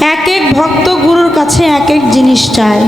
এক এক ভক্ত গুরুর কাছে এক এক জিনিস চায়।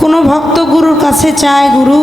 কোনো ভক্ত গুরুর কাছে চায়, গুরু,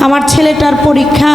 আমার ছেলেটার পরীক্ষা,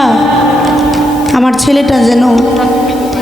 আমার ছেলেটা যেন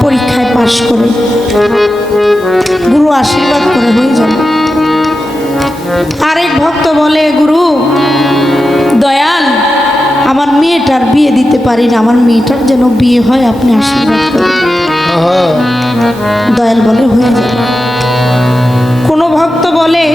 পরীক্ষায় পাশ করে। গুরু আশীর্বাদ করে, হয়ে যাবে। আরেক ভক্ত বলে, গুরু, দয়াল, আমার মেয়েটার বিয়ে দিতে পারি না, আমার মেয়েটার যেন বিয়ে হয়, আপনি আশীর্বাদ করেন। দয়াল বলে হয়ে যাবে কোনো ভক্ত বলে,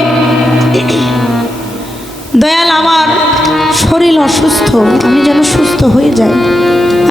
দয়াল, আমার শরীর অসুস্থ, আমি যেন সুস্থ হয়ে যাই।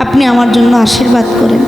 আপনি আমার জন্য আশীর্বাদ করেন।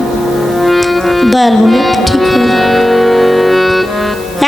দয়াল বলে, ঠিক হয়ে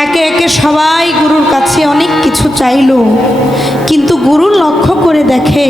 একে একে সবাই গুরুর কাছে অনেক কিছু চাইলো, কিন্তু গুরু লক্ষ্য করে দেখে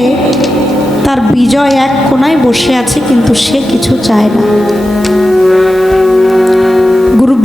তার বিজয় এক কোনায় বসে আছে, কিন্তু সে কিছু চায় না।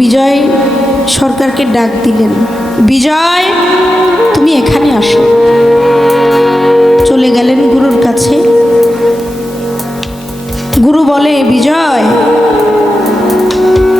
বিজয় সরকারকে ডাক দিলেন, বিজয়, তুমি এখানে আসো। চলে গেলেন গুরুর কাছে। গুরু বলে, বিজয়,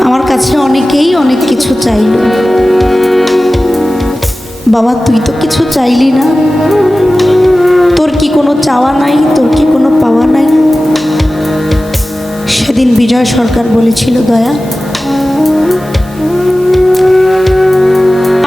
আমার কাছে অনেকেই অনেক কিছু চাইল। বাবা, তুই তো কিছু চাইলি না। তোর কি কোনো চাওয়া নাই? তোর কি কোনো পাওয়া নাই? সেদিন বিজয় সরকার বলেছিল, দয়া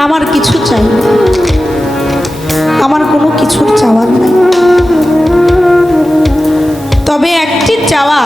আমার কিছু চাই। আমার কোনো কিছুর চাওয়ার নাই। তবে একটি চাওয়া,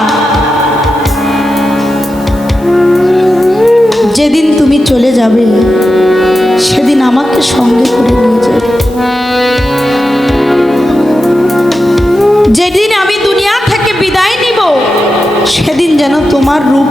যেদিন তুমি চলে যাবে, সেদিন আমাকে সঙ্গে করে নিয়ে যাবে। যেদিন আমি দুনিয়া থেকে বিদায় নিব, সেদিন যেন তোমার রূপ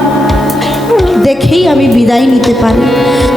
দেখেই আমি বিদায় নিতে পারি।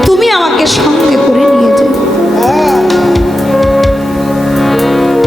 তুমি আমাকে সঙ্গে করে নিয়ে যাও।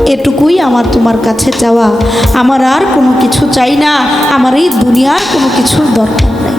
এটুকুই আমার তোমার কাছে চাওয়া। আমার আর কোনো কিছু চাই না। আমার এই দুনিয়ার কোনো কিছুর দরকার নাই।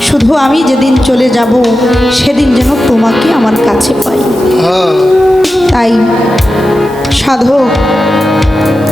শুধু আমি যেদিন চলে যাব, সেদিন যেন তোমাকে আমার কাছে পাই। তাই সাধক,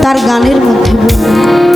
তার গানের মধ্যে বললেন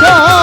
上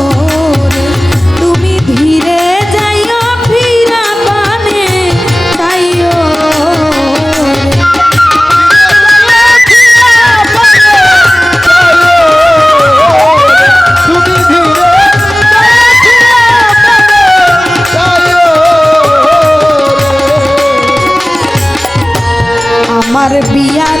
বিয়ার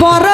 বড়